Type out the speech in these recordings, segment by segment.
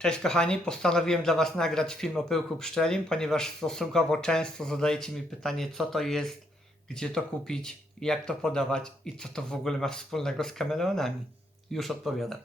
Cześć kochani, postanowiłem dla Was nagrać film o pyłku pszczelim, ponieważ stosunkowo często zadajecie mi pytanie, co to jest, gdzie to kupić, jak to podawać i co to w ogóle ma wspólnego z kameleonami. Już odpowiadam.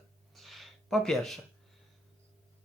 Po pierwsze,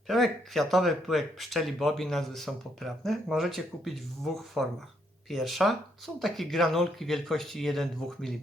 pyłek kwiatowy, pyłek pszczeli bobi, nazwy są poprawne, możecie kupić w dwóch formach. Pierwsza są takie granulki wielkości 1-2 mm.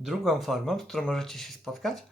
Drugą formą, z którą możecie się spotkać,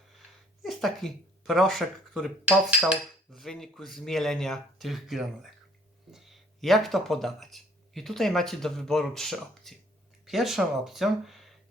jest taki proszek, który powstał w wyniku zmielenia tych granulek. Jak to podawać? I tutaj macie do wyboru trzy opcje. Pierwszą opcją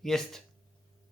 jest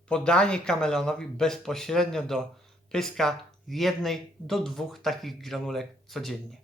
podanie kameleonowi bezpośrednio do pyska jednej do dwóch takich granulek codziennie.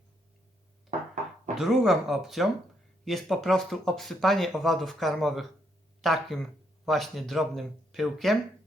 Drugą opcją jest po prostu obsypanie owadów karmowych takim właśnie drobnym pyłkiem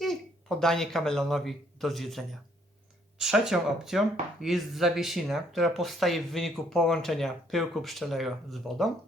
i podanie kameleonowi do zjedzenia. Trzecią opcją jest zawiesina, która powstaje w wyniku połączenia pyłku pszczelego z wodą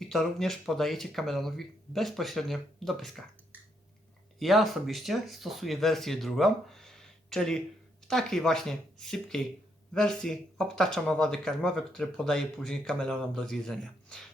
i to również podajecie kameleonowi bezpośrednio do pyska. Ja osobiście stosuję wersję drugą, czyli w takiej właśnie sypkiej wersji obtaczam owady karmowe, które podaję później kameleonom do zjedzenia.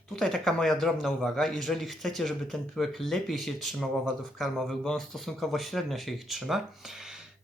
Tutaj taka moja drobna uwaga, jeżeli chcecie, żeby ten pyłek lepiej się trzymał owadów karmowych, bo on stosunkowo średnio się ich trzyma,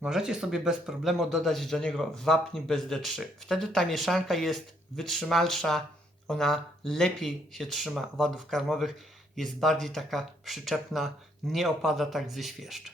możecie sobie bez problemu dodać do niego wapń bez D3. Wtedy ta mieszanka jest wytrzymalsza, ona lepiej się trzyma owadów karmowych, jest bardziej taka przyczepna, nie opada tak ze świerszczy.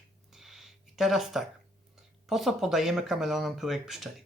I teraz tak, po co podajemy kameleonom pyłek pszczeli?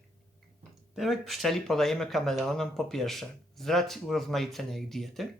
Pyłek pszczeli podajemy kameleonom po pierwsze z racji urozmaicenia ich diety,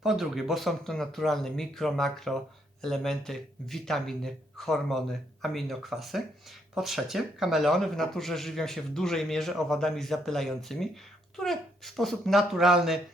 po drugie, bo są to naturalne mikro, makro elementy, witaminy, hormony, aminokwasy. Po trzecie, kameleony w naturze żywią się w dużej mierze owadami zapylającymi, które w sposób naturalny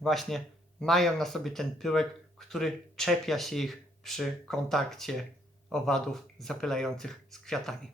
właśnie mają na sobie ten pyłek, który czepia się ich przy kontakcie owadów zapylających z kwiatami.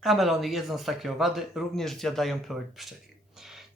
Kamelony jedząc takie owady również zjadają pyłek pszczeli.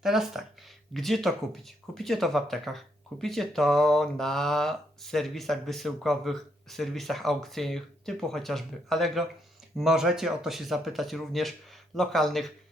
Teraz tak, gdzie to kupić? Kupicie to w aptekach, kupicie to na serwisach wysyłkowych, serwisach aukcyjnych typu chociażby Allegro. Możecie o to się zapytać również lokalnych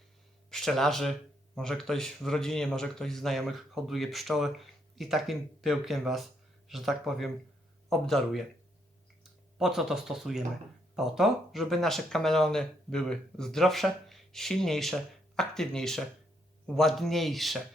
pszczelarzy. Może ktoś w rodzinie, może ktoś z znajomych hoduje pszczoły i takim pyłkiem Was, że tak powiem, obdaruje. Po co to stosujemy? Po to, żeby nasze kameleony były zdrowsze, silniejsze, aktywniejsze, ładniejsze.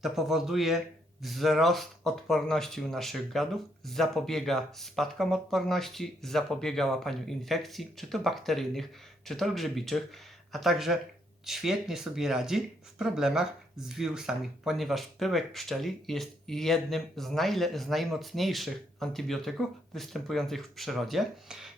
To powoduje wzrost odporności u naszych gadów, zapobiega spadkom odporności, zapobiega łapaniu infekcji, czy to bakteryjnych, czy to grzybiczych, a także świetnie sobie radzi w problemach z wirusami, ponieważ pyłek pszczeli jest jednym z, najle- z najmocniejszych antybiotyków występujących w przyrodzie.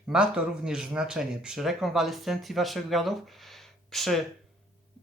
Ma to również znaczenie przy rekonwalescencji waszych gadów, przy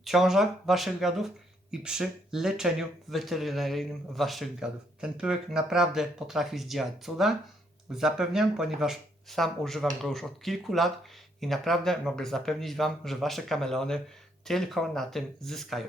ciążach waszych gadów i przy leczeniu weterynaryjnym waszych gadów. Ten pyłek naprawdę potrafi zdziałać cuda, zapewniam, ponieważ sam używam go już od kilku lat i naprawdę mogę zapewnić Wam, że Wasze kameleony tylko na tym zyskają.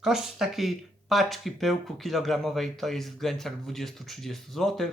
Koszt takiej paczki pyłku kilogramowej to jest w granicach 20-30 zł.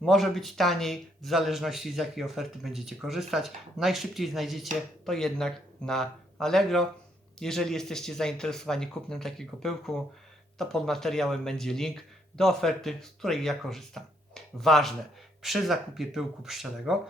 Może być taniej, w zależności z jakiej oferty będziecie korzystać. Najszybciej znajdziecie to jednak na Allegro. Jeżeli jesteście zainteresowani kupnem takiego pyłku, to pod materiałem będzie link do oferty, z której ja korzystam. Ważne, przy zakupie pyłku pszczelego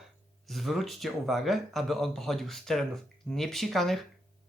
zwróćcie uwagę, aby on pochodził z terenów niepsikanych,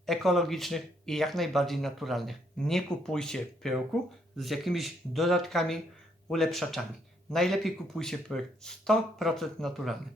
ekologicznych i jak najbardziej naturalnych. Nie kupujcie pyłku z jakimiś dodatkami, ulepszaczami. Najlepiej kupujcie pyłek 100% naturalny.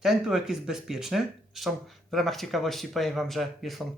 Ten pyłek jest bezpieczny. Zresztą w ramach ciekawości powiem Wam, że jest on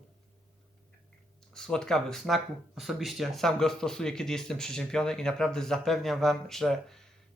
słodkawy w smaku. Osobiście sam go stosuję, kiedy jestem przeziębiony i naprawdę zapewniam Wam, że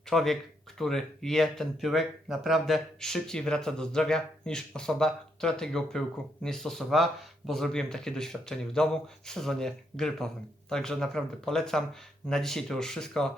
człowiek, który je ten pyłek, naprawdę szybciej wraca do zdrowia niż osoba, która tego pyłku nie stosowała, bo zrobiłem takie doświadczenie w domu w sezonie grypowym. Także naprawdę polecam. Na dzisiaj to już wszystko.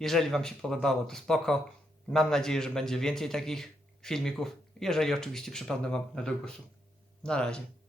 Jeżeli Wam się podobało, to spoko. Mam nadzieję, że będzie więcej takich filmików, jeżeli oczywiście przypadną Wam na do głosu. Na razie.